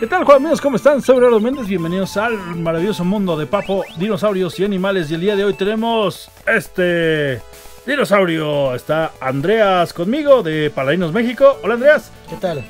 ¿Qué tal, Juan amigos? ¿Cómo están? Soy Gerardo Méndez. Bienvenidos al maravilloso mundo de Papo, dinosaurios y animales. Y el día de hoy tenemos este dinosaurio. Está Andreas conmigo de Paladinos México. Hola, Andreas. ¿Qué tal?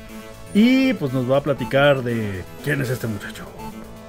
Y pues nos va a platicar de quién es este muchacho.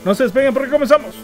No se despeguen porque comenzamos.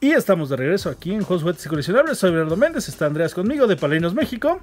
Y estamos de regreso aquí en Juegos Juguetes y Coleccionables. Soy Bernardo Méndez, está Andreas conmigo de Palainos México.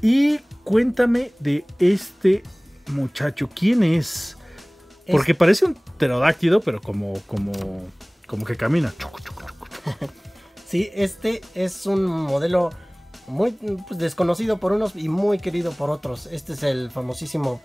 Y cuéntame de este muchacho, ¿quién es? Porque parece un pterodáctido, pero como, como, como que camina. Sí, este es un modelo muy pues, desconocido por unos y muy querido por otros. Este es el famosísimo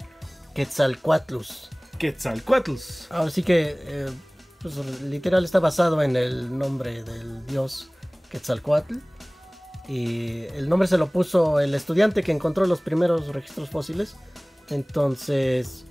Quetzalcoatlus. Quetzalcoatlus. Ahora sí que eh, pues literal está basado en el nombre del dios Quetzalcoatl. Y el nombre se lo puso el estudiante que encontró los primeros registros fósiles. Entonces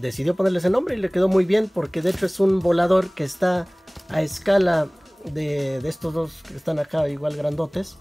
decidió ponerle ese nombre y le quedó muy bien porque de hecho es un volador que está a escala de, estos dos que están acá igual grandotes.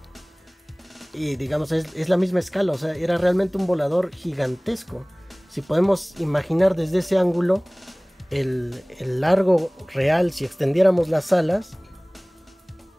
Y digamos es, es la misma escala, o sea, era realmente un volador gigantesco. Si podemos imaginar desde ese ángulo, el, largo real, si extendiéramos las alas,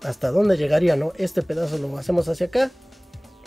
hasta dónde llegaría, ¿no? Este pedazo lo hacemos hacia acá,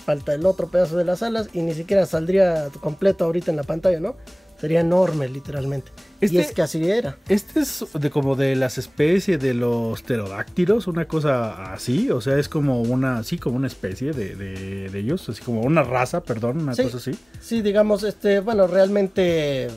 falta el otro pedazo de las alas y ni siquiera saldría completo ahorita en la pantalla, ¿no? Sería enorme, literalmente. y este es que así era. Este es de como de las especies de los pterodáctilos, una cosa así. O sea, es como una, sí, como una especie de, ellos, así como una raza, perdón, una cosa así. Sí, digamos, este, bueno, realmente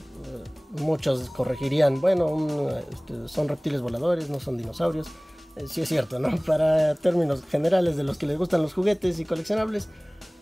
muchos corregirían, bueno, este, son reptiles voladores, no son dinosaurios. Eh, sí es cierto, ¿no? Para términos generales de los que les gustan los juguetes y coleccionables,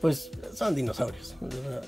pues son dinosaurios.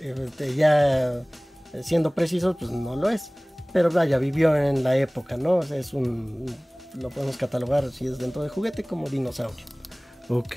Este, ya eh, siendo precisos, pues no lo es. Pero vaya, vivió en la época, ¿no? es un, lo podemos catalogar si es dentro de juguete como dinosaurio. Ok,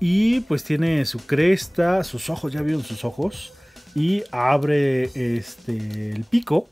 y pues tiene su cresta, sus ojos, ya vieron sus ojos, y abre este el pico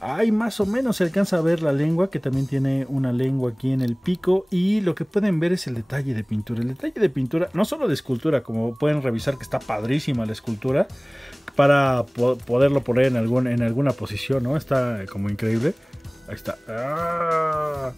Ahí más o menos se alcanza a ver la lengua, que también tiene una lengua aquí en el pico. Y lo que pueden ver es el detalle de pintura. El detalle de pintura, no solo de escultura, como pueden revisar que está padrísima la escultura, para poderlo poner en, algún, en alguna posición, ¿no? Está como increíble. Ahí está. Ah.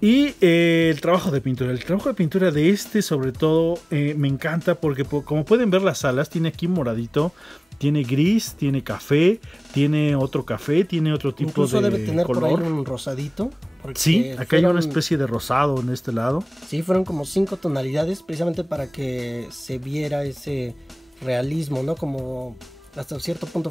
Y eh, el trabajo de pintura. El trabajo de pintura de este, sobre todo, eh, me encanta porque, como pueden ver, las alas tiene aquí moradito tiene gris, tiene café, tiene otro café, tiene otro tipo Incluso de debe tener por ahí un rosadito. Sí, acá hay una especie de rosado en este lado. Sí, fueron como cinco tonalidades precisamente para que se viera ese realismo, ¿no? Como hasta cierto punto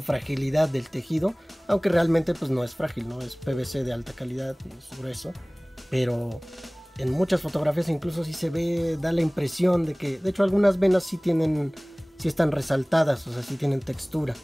fragilidad del tejido, aunque realmente pues no es frágil, ¿no? Es PVC de alta calidad, es grueso, pero en muchas fotografías incluso sí se ve, da la impresión de que, de hecho algunas venas sí tienen si están resaltadas, o sea, si tienen textura.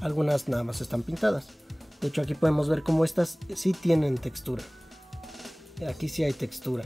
Algunas nada más están pintadas. De hecho, aquí podemos ver cómo estas sí tienen textura. Aquí sí hay textura.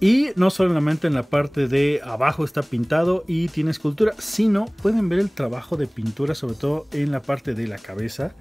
Y no solamente en la parte de abajo está pintado y tiene escultura, sino pueden ver el trabajo de pintura, sobre todo en la parte de la cabeza,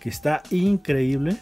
que está increíble.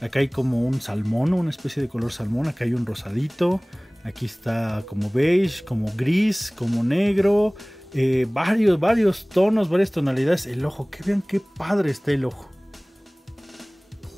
Acá hay como un salmón, una especie de color salmón. Acá hay un rosadito. Aquí está como beige, como gris, como negro. Eh, varios, varios tonos, varias tonalidades. El ojo, que vean qué padre está el ojo.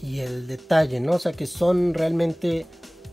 Y el detalle, ¿no? O sea que son realmente,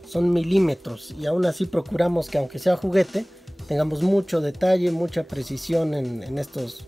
son milímetros. Y aún así procuramos que aunque sea juguete, tengamos mucho detalle, mucha precisión en, estos,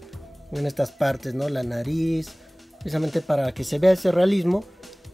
en estas partes, ¿no? La nariz, precisamente para que se vea ese realismo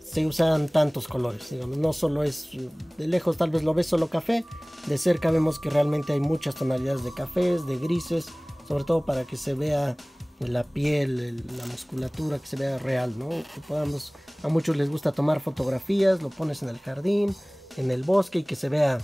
se usan tantos colores, no solo es de lejos tal vez lo ves solo café, de cerca vemos que realmente hay muchas tonalidades de cafés, de grises, sobre todo para que se vea la piel, la musculatura, que se vea real, ¿no? Que podamos, a muchos les gusta tomar fotografías, lo pones en el jardín, en el bosque y que se vea,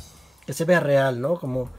que se vea real, ¿no? Como,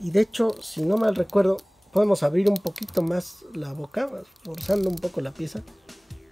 y de hecho, si no mal recuerdo, podemos abrir un poquito más la boca, forzando un poco la pieza,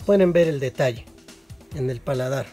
pueden ver el detalle en el paladar.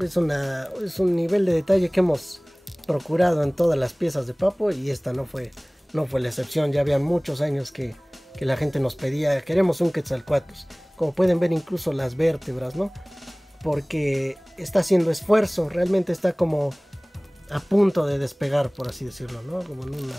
Es, una, es un nivel de detalle que hemos procurado en todas las piezas de papo y esta no fue no fue la excepción, ya había muchos años que, la gente nos pedía, queremos un Quetzalcoatlus. Como pueden ver incluso las vértebras, ¿no? Porque está haciendo esfuerzo, realmente está como a punto de despegar, por así decirlo, ¿no? Como en una,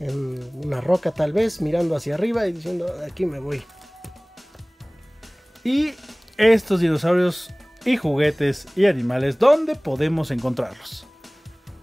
en una roca tal vez, mirando hacia arriba y diciendo, aquí me voy. Y estos dinosaurios y juguetes y animales, ¿dónde podemos encontrarlos?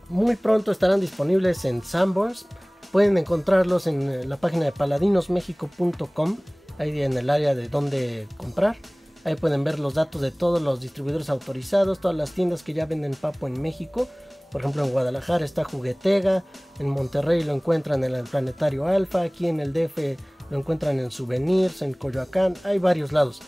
Muy pronto estarán disponibles en Sanborns. Pueden encontrarlos en eh, la página de paladinosmexico.com, ahí en el área de dónde comprar. Ahí pueden ver los datos de todos los distribuidores autorizados, todas las tiendas que ya venden papo en México. Por ejemplo, en Guadalajara está Juguetega, en Monterrey lo encuentran en el Planetario Alfa, aquí en el DF lo encuentran en Souvenirs, en Coyoacán, hay varios lados.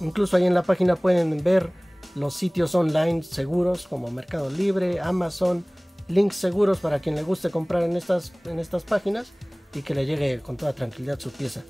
Incluso ahí en la página pueden ver los sitios online seguros como Mercado Libre, Amazon, links seguros para quien le guste comprar en estas, en estas páginas y que le llegue con toda tranquilidad su pieza.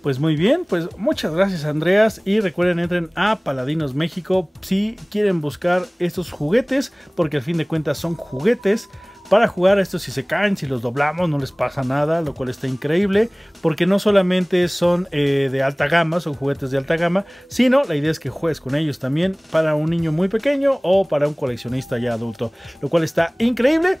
Pues muy bien, pues muchas gracias Andreas y recuerden entren a Paladinos México si quieren buscar estos juguetes porque al fin de cuentas son juguetes. Para jugar a estos si se caen, si los doblamos no les pasa nada, lo cual está increíble porque no solamente son eh, de alta gama, son juguetes de alta gama, sino la idea es que juegues con ellos también para un niño muy pequeño o para un coleccionista ya adulto, lo cual está increíble.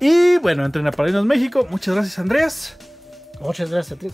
Y bueno, entren a Paladinos México, muchas gracias Andreas. Muchas gracias a ti.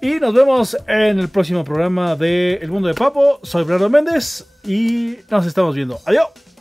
Y nos vemos en el próximo programa de El Mundo de Papo. Soy Bernardo Méndez y nos estamos viendo. Adiós.